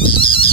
you.